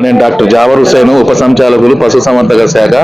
నేను డాక్టర్ జావర్ హుసేన్ ఉప సంచాలకులు పశు సంవర్ధక శాఖ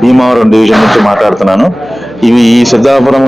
భీమవరం డివిజన్ నుంచి మాట్లాడుతున్నాను. ఇవి ఈ సిద్ధాపురం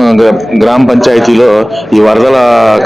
గ్రామ పంచాయతీలో ఈ వరదల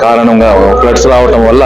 కారణంగా ఫ్లడ్స్ రావటం వల్ల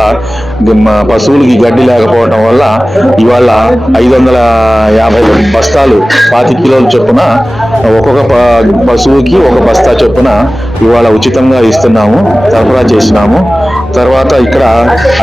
పశువులకి గడ్డి లేకపోవటం వల్ల ఇవాళ ఐదు వందల యాభై బస్తాలు పాతి కిలోల చొప్పున ఒక్కొక్క ప- పశువుకి ఒక బస్తా చొప్పున ఇవాళ ఉచితంగా ఇస్తున్నాము సరఫరా చేస్తున్నాము తర్వాత ఇక్కడ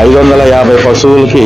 ఐదు వందల యాభై పశువులకి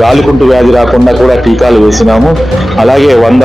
గాలికుంటు వ్యాధి రాకుండా కూడా టీకాలు వేసినాము. అలాగే వంద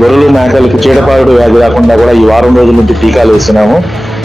గొర్రెలు మేకలకు చీడపారుడు వ్యాధి రాకుండా కూడా ఈ వారం రోజుల నుంచి టీకాలు వేసినాము.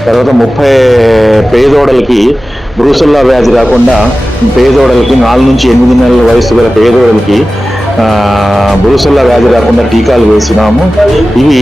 తర్వాత ముప్పై పేదోడలకి బ్రూసుల్లా వ్యాధి రాకుండా పేదోడలకి నాలుగు నుంచి ఎనిమిది నెలల వయసు గల పేదోడలకి బ్రూసుల్లా వ్యాధి రాకుండా టీకాలు వేసినాము. ఇవి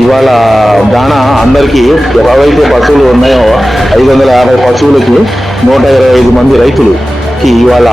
ఇవాళ దాణా అందరికీ ఎవరైతే పశువులు ఉన్నాయో ఐదు వందల యాభై పశువులకి నూట ఇరవై ఐదు మంది రైతులుకి ఇవాళ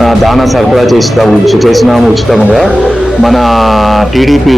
ఆ, దాణా సరఫరా చేస్తాము చేసినాము ఉచితంగా. మన టీడీపీ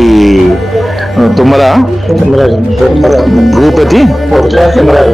తుమ్మల భూపతి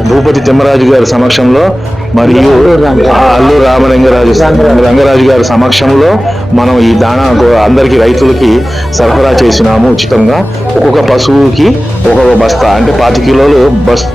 భూపతి తిమ్మరాజు గారి సమక్షంలో మరియు అల్లు రామలింగరాజు రంగరాజు గారి సమక్షంలో మనం ఈ దాణా అందరికీ అందరికి రైతులకి సరఫరా చేసినాము ఉచితంగా. ఒక్కొక్క పశువుకి ఒక్కొక్క బస్తా అంటే పాతి కిలోలు బస్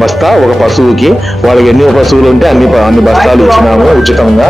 బస్తా ఒక పశువుకి. వాళ్ళకి ఎన్ని పశువులు ఉంటే అన్ని అన్ని బస్తాలు ఇచ్చినాము ఉచితంగా.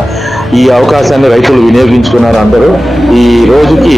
ఈ అవకాశాన్ని రైతులు వినియోగించుకున్నారు అందరూ. ఈ రోజుకి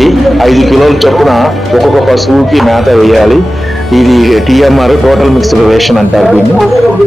ఐదు కిలోల చొప్పున ఒక్కొక్క పశువుకి మేత వేయాలి. ఇది టీఎంఆర్ టోటల్ మిక్స్డ్ రేషన్ అంటారు దీన్ని.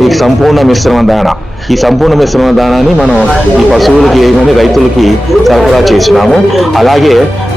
ఈ సంపూర్ణ మిశ్రమ దాణా. ఈ సంపూర్ణ మిశ్రమ దాణాని మనం ఈ పశువులకి వేయమని రైతులకి సరఫరా చేసినాము. అలాగే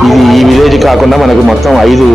ఇది ఈ విలేజ్ కాకుండా మనకు మొత్తం ఐదు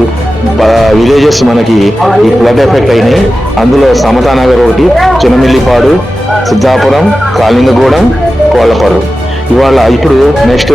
విలేజెస్ మనకి ఈ ఫ్లడ్ ఎఫెక్ట్ అయినాయి. అందులో సమతానగర్ ఒకటి చిన్నమిల్లిపాడు సిద్ధాపురం కాళింగగూడెం కోళ్ళపర్రు ఇవాళ ఇప్పుడు నెక్స్ట్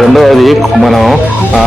రెండవది మనం ఆ,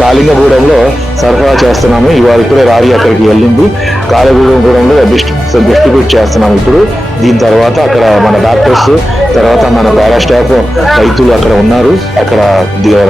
కాళింగగూడెంలో సరఫరా చేస్తున్నాము. ఇవాళ ఇప్పుడే రారి అక్కడికి వెళ్ళింది. కాళింగగూడెంలో డిస్ట్రిబ్యూట్ డిస్ట్రిబ్యూట్ చేస్తున్నాము ఇప్పుడు. దీని తర్వాత అక్కడ మన డాక్టర్స్ తర్వాత మన పారా స్టాఫ్ రైతులు అక్కడ ఉన్నారు. అక్కడ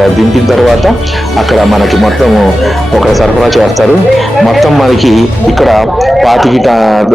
దింపిన తర్వాత అక్కడ మనకి మొత్తం ఒక సరఫరా చేస్తారు. మొత్తం మనకి ఇక్కడ పాతికి ట-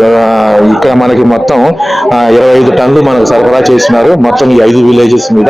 ఇక్కడ మనకి మొత్తం ఇరవై ఐదు టన్నులు మనకు సరఫరా చేసినారు. మొత్తం ఈ ఐదు విలేజెస్ మీద.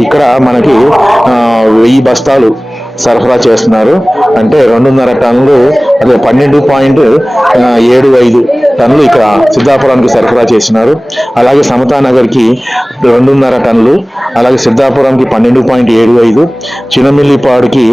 ఇక్కడ మనకి ఆ, వెయ్యి బస్తాలు సరఫరా చేస్తున్నారు. అంటే రెండున్నర టన్నులు అదే పన్నెండు పాయింట్ ఏడు ఐదు టన్నులు ఇక్కడ సిద్ధాపురానికి సరఫరా చేసినారు. అలాగే సమతానగర్కి రెండున్నర టన్నులు అలాగే సిద్ధాపురంకి పన్నెండు పాయింట్ ఏడు ఐదు చిన్నమిల్లిపాడుకి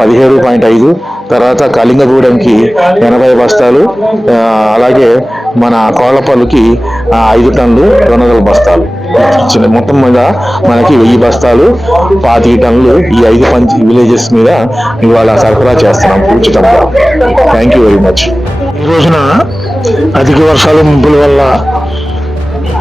పదిహేడు పాయింట్ ఐదు తర్వాత కళింగగూడెంకి ఎనభై బస్తాలు అలాగే మన కోళ్ళపల్లికి ఐదు టన్నులు రెండు వందల బస్తాలు. చిన్న మొత్తం మీద మనకి వెయ్యి బస్తాలు పాతిక టన్నులు ఈ ఐదు పంచ్ విలేజెస్ మీద ఇవాళ సరఫరా చేస్తున్నాం ఉచితంగా. థ్యాంక్ యూ వెరీ మచ్ ఈ రోజున అధిక వర్షాలు ముంపుల వల్ల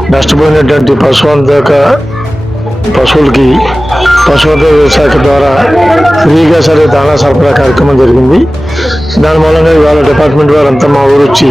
నష్టపోయినటువంటి పశువుల పశువులకి పశువుల శాఖ ద్వారా ఫ్రీగా సరే దాణా సరఫరా కార్యక్రమం జరిగింది. దాని మూలంగా ఇవాళ డిపార్ట్మెంట్ వారు అంతా మా ఊరు వచ్చి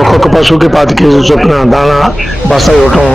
ఒక్కొక్క పశువుకి పాతి కేజీలు చొప్పున దాణా బస్తా ఇవ్వటం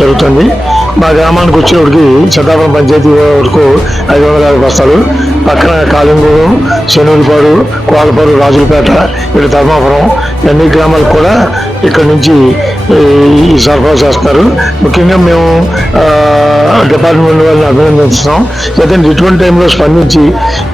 జరుగుతుంది. మా గ్రామానికి వచ్చేవాడికి శతాబ్దం పంచాయతీ వరకు ఐదు వందల యాభై బస్తాలు పక్కన కాలింగూరు శనూరుపాడు కోలపాడు రాజులపేట ఇటు ధర్మాపురం అన్ని గ్రామాలకు కూడా ఇక్కడ నుంచి ఈ సరఫరా చేస్తున్నారు. ముఖ్యంగా మేము డిపార్ట్మెంట్ వాళ్ళని అభినందిస్తున్నాం. లేదంటే ఇటువంటి టైంలో స్పందించి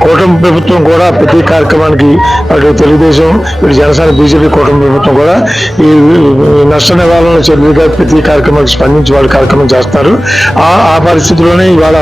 కూటమి ప్రభుత్వం కూడా ప్రతి కార్యక్రమానికి అటు తెలుగుదేశం ఇటు జనసేన బీజేపీ కూటమి ప్రభుత్వం కూడా ఈ నష్ట నివారణ చర్యలుగా ప్రతి కార్యక్రమానికి స్పందించి వాళ్ళు కార్యక్రమం చేస్తారు ఆ ఆ పరిస్థితిలోనే ఇవాళ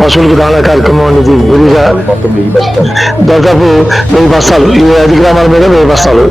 పశువులకు దాణా కార్యక్రమం అనేది విధిగా మొత్తం వెయ్యి బస్తాలు. దాదాపు వెయ్యి బస్తాలు. ఈ ఐదు గ్రామాల మీద వెయ్యి బస్తాలు.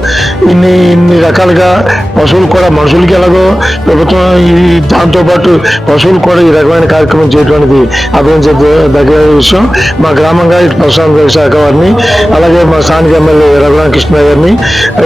ఇన్ని ఇన్ని రకాలుగా పశువులు కూడా మనుషులకి ఎలాగో ప్రభుత్వం ఈ దాంతోపాటు పశువులు కూడా ఈ రకమైన కార్యక్రమం చేయటువంటిది అనేది దగ్గర విషయం. మా గ్రామంగా ఇటు పశుసంవర్ధక శాఖ వారిని అలాగే మా స్థానిక ఎమ్మెల్యే రఘురామ కృష్ణ గారిని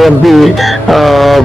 ఎంపీ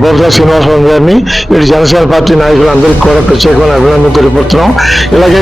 బొత్స శ్రీనివాసరావు గారిని ఇటు జనసేన పార్టీ నాయకులందరికీ కూడా ప్రత్యేకమైన అభినందన తెలుపుతున్నాం. ఇలాగే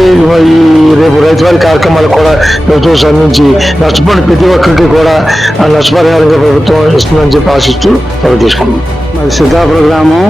ఈ రేపు రైతువారి కార్యక్రమాలు కూడా ప్రభుత్వం స్పందించి నష్టపోయిన ప్రతి ఒక్కరికి కూడా ఆ నష్టపరిహారంగా ప్రభుత్వం ఇస్తుందని చెప్పి ఆశిస్తూ మనం తీసుకున్నాం మరి సిద్ధాపుర గ్రామం.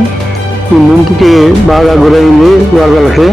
ఈ ముంపుకి బాగా గురైంది వరదలకి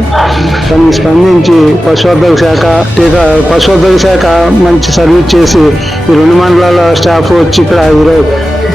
దాన్ని స్పందించి పశువర్ధక శాఖ టీకా పశువర్ధక శాఖ మంచి సర్వీస్ చేసి ఈ రెండు మండలాల స్టాఫ్ వచ్చి ఇక్కడ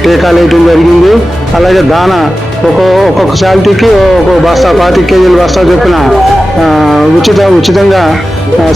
టీకాలు వేయటం జరిగింది. అలాగే దాన ఒక్కో ఒక్కొక్క శాలిటీకి ఒక్కొక్క బస్తా పాతి కేజీల బస్తా చొప్పున ఉచిత ఉచితంగా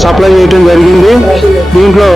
సప్లై చేయటం జరిగింది. దీంట్లో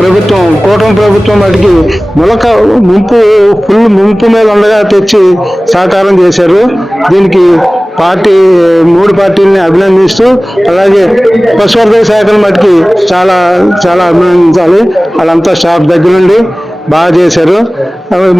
ప్రభుత్వం కూటమి ప్రభుత్వం వాటికి మొలక ముంపు ఫుల్ ముంపు మీద ఉండగా తెచ్చి సహకారం చేశారు. దీనికి పార్టీ మూడు పార్టీలని అభినందిస్తూ అలాగే పశువర్ధక శాఖను మటుకి చాలా చాలా అభినందించాలి. వాళ్ళంతా స్టాఫ్ దగ్గర నుండి బాగా చేశారు.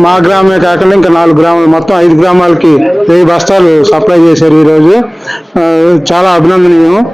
మా గ్రామమే కాకుండా ఇంకా నాలుగు గ్రామాలు మొత్తం ఐదు గ్రామాలకి వెయ్యి బస్తాలు సప్లై చేశారు ఈరోజు. చాలా అభినందనీయం.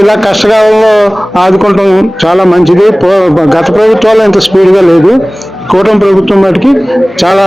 ఇలా కష్టకాలంలో ఆదుకోవటం చాలా మంచిది. గత ప్రభుత్వాలు ఇంత స్పీడ్గా లేదు. కూటమి ప్రభుత్వం మటుకి చాలా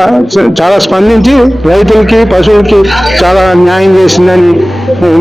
చాలా స్పందించి రైతులకి పశువులకి చాలా న్యాయం చేసిందని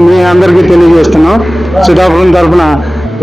మీ అందరికీ తెలియజేస్తున్నాం. శ్రీకాకుళం తరఫున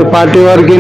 పార్టీ వారికి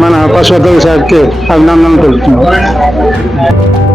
మన పశువర్ధక శాఖకి అభినందనలు తెలుపుతున్నాం